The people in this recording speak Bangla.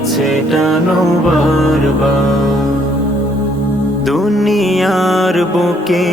কাছে টানো বারবার। দুনিয়ার বুকে